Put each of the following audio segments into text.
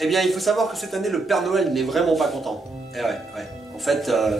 Eh bien, il faut savoir que cette année, le Père Noël n'est vraiment pas content. Eh ouais, ouais. En fait, euh,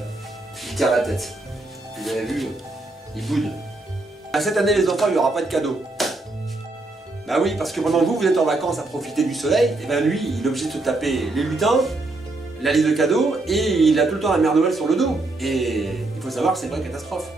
il tire la tête. Vous avez vu, il boude. Ah, Cette année, les enfants, il n'y aura pas de cadeaux. Bah oui, parce que pendant que vous, vous êtes en vacances à profiter du soleil, et ben lui, il est obligé de se taper les lutins, la liste de cadeaux, et il a tout le temps la mère Noël sur le dos. Et il faut savoir que c'est une vraie catastrophe.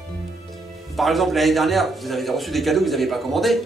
Par exemple, l'année dernière, vous avez reçu des cadeaux que vous n'aviez pas commandés.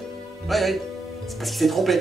Ouais, ouais. C'est parce qu'il s'est trompé.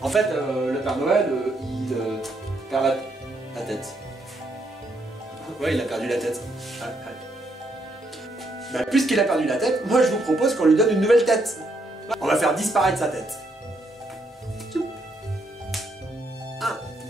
En fait, euh, le Père Noël, euh, il euh, perd la, la tête. Ouais, il a perdu la tête. Ouais, ouais. Bah, puisqu'il a perdu la tête, moi je vous propose qu'on lui donne une nouvelle tête. On va faire disparaître sa tête. 1,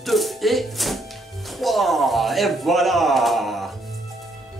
2 et 3. Et voilà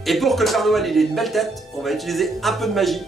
Et pour que le Père Noël il ait une belle tête, on va utiliser un peu de magie.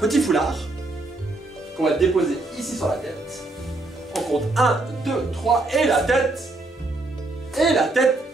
Petit foulard qu'on va déposer ici sur la tête. On compte 1, 2, 3 et la tête Et la tête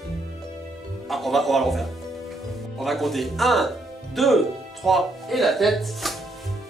Ah, on va, on va. On va compter 1, 2, 3 et la tête.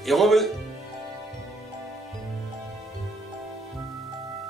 Et revenez.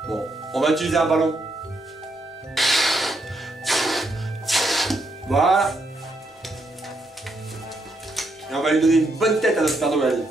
Bon, on va utiliser un ballon. Voilà. Et on va lui donner une bonne tête à notre Père Noël.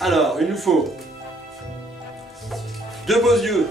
Alors, il nous faut deux beaux yeux.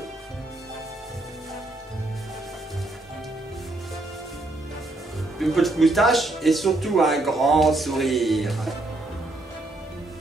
Une petite moustache et surtout un grand sourire.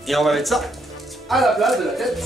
Et on va mettre ça à la place de la tête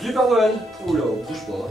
du Père Noël. Oula, bouge pas.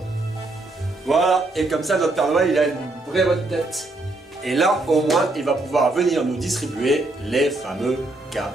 Voilà, et comme ça notre Père Noël il a une vraie bonne tête. Et là au moins il va pouvoir venir nous distribuer les fameux cadeaux.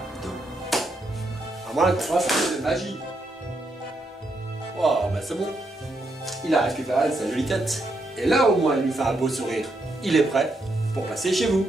Moins qu'on fasse un peu de magie. Oh bah c'est bon. Il a récupéré sa jolie tête. Et là au moins il lui fait un beau sourire. Il est prêt pour passer chez vous.